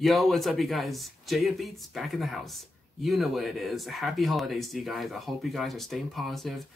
Yo, what's up, you guys? JofBeats back in the house. You know what it is. Happy holidays to you guys. I hope you guys are staying positive,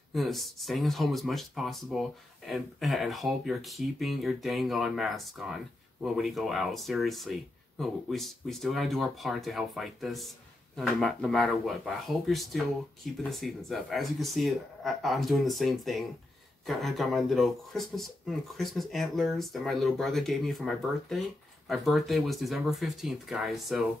you know, staying at home as much as possible, and and hope you're keeping your dang on mask on well, when you go out. Seriously, we we still gotta do our part to help fight this, no, no matter what. But I hope you're still keeping the seasons up. As you can see, I, I'm doing the same thing. Got, I got my little Christmas mm, Christmas antlers that my little brother gave me for my birthday. My birthday was December 15th, guys, so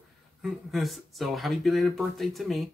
so happy belated birthday to me.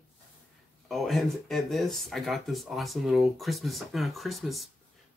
Oh, and and this, I got this awesome little Christmas uh, Christmas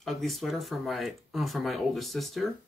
ugly sweater from my uh, from my older sister.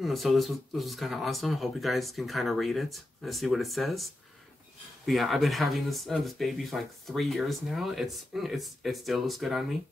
Mm, so this was this was kind of awesome. I hope you guys can kind of read it and see what it says. But yeah, I've been having this uh, this baby for like three years now. It's it's it still looks good on me.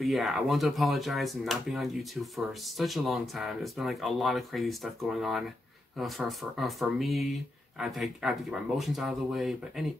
But, yeah, I want to apologize and not being on YouTube for such a long time. There's been like a lot of crazy stuff going on uh, for for uh, for me. I had, to, I had to get my emotions out of the way. But any,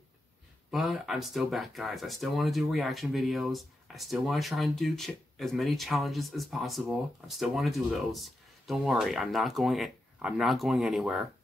but I'm still back, guys. I still want to do reaction videos. I still want to try and do as many challenges as possible. I still want to do those. Don't worry, I'm not going. I'm not going anywhere.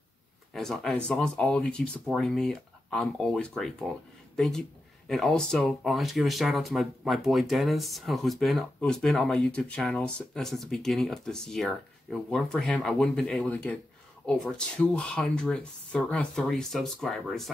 As as long as all of you keep supporting me, I'm always grateful. Thank you. And also, I want to give a shout out to my, my boy Dennis, who's been who's been on my YouTube channel since the beginning of this year. If it weren't for him, I wouldn't have been able to get over 230 subscribers.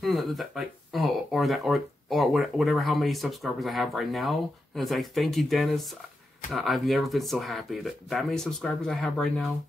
Hmm, like, oh, or that, or or whatever, how many subscribers I have right now. And it's like, thank you, Dennis. Uh, I've never been so happy that that many subscribers I have right now.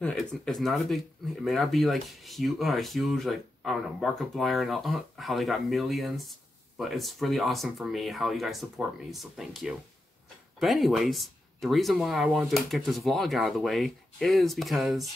It's it's not a big. It may not be like huge, uh, huge like I don't know, Markiplier and all, how they got millions. But it's really awesome for me how you guys support me, so thank you. But anyways, the reason why I wanted to get this vlog out of the way is because,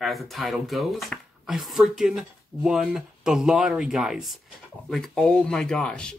as the title goes, I freaking won the lottery, guys. Like, oh my gosh.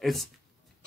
It's,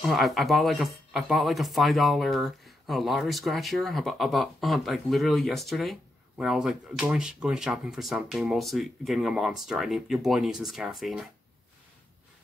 uh, I, I bought like a, I bought like a $5 uh, lottery scratcher about, about uh, like literally yesterday when I was like going going shopping for something, mostly getting a monster. I need your boy needs his caffeine.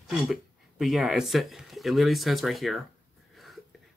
Hmm, but but yeah, it's it literally says right here.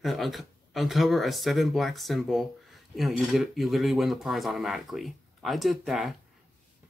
Uh, un uncover a seven black symbol. You know, you you literally win the prize automatically. I did that,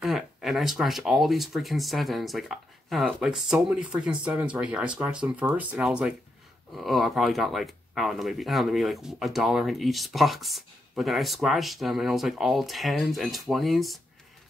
uh, and I scratched all these freaking sevens. Like uh, like so many freaking sevens right here. I scratched them first, and I was like, oh, I probably got like I don't know, maybe I don't know, maybe like a dollar in each box. But then I scratched them and it was like all 10s and 20s.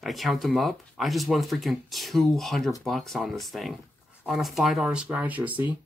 I count them up. I just won freaking 200 bucks on this thing. On a $5 scratcher, see?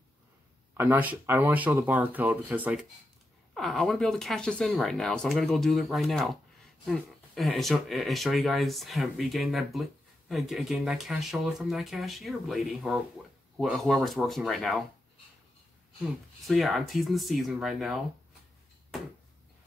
I'm not I don't want to show the barcode because like I, I want to be able to cash this in right now. So I'm going to go do it right now. And, and show and show you guys me getting that blink getting that cash shoulder from that cashier lady or wh whoever's working right now. Hmm. So yeah, I'm teasing the season right now.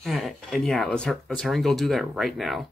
And yeah, let's her let's hurry and go do that right now.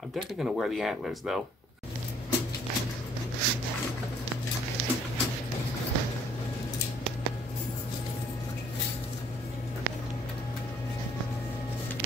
I'm definitely gonna wear the antlers though.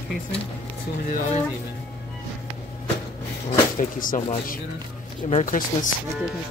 Casey, two hundred dollars even. thank you so much. Merry Christmas. Merry Christmas.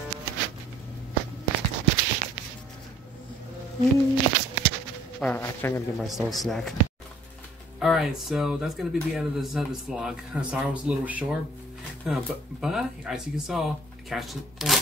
Alright, actually I'm gonna get myself a snack. Alright, so that's going to be the end of this, uh, this vlog. Sorry I was a little short, uh, but, but as you can saw, I cashed, in, uh,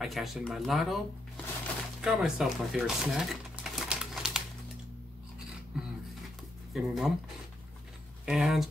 I cashed in my lotto, got myself my favorite snack, mm. and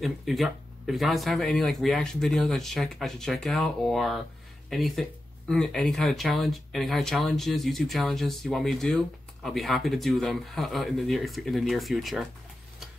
if, if, you if you guys have any like reaction videos I should check I should check out or anything mm, any kind of challenge any kind of challenges YouTube challenges you want me to do I'll be happy to do them uh, in the near in the near future.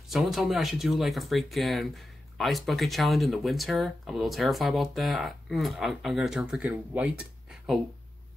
Someone told me I should do like a freaking ice bucket challenge in the winter. I'm a little terrified about that. Mm, I'm, I'm gonna turn freaking white oh,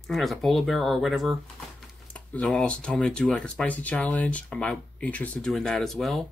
as a polar bear or whatever. Someone also told me to do like a spicy challenge. I'm interested in doing that as well.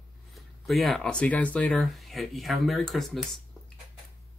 But yeah, I'll see you guys later. Have a Merry Christmas.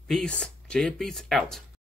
Peace. Jay Beats out.